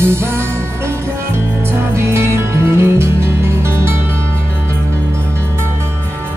Sebab engkau ini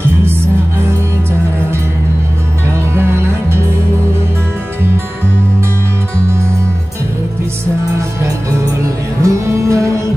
Kisah antara kau dan aku Terpisahkan oleh ruang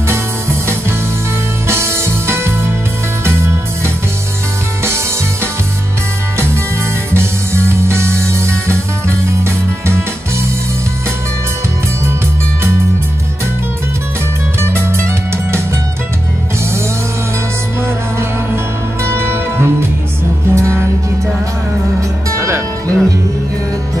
Ada. Mengingat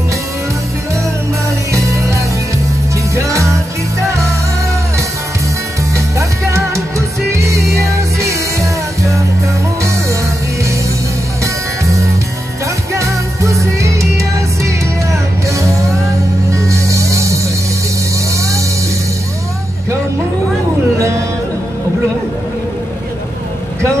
Kau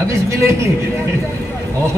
habis pilih ini. Oh.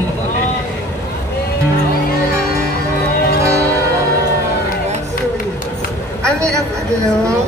Ambil apa dulu?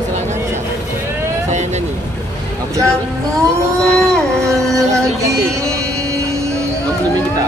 Saya nyanyi. Kamu lagi. Kamu kita.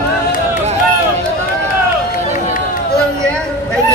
Oh ya, baik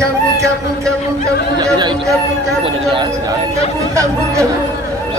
kamu kamu kamu kamu kamu kamu kamu kamu kamu kamu kamu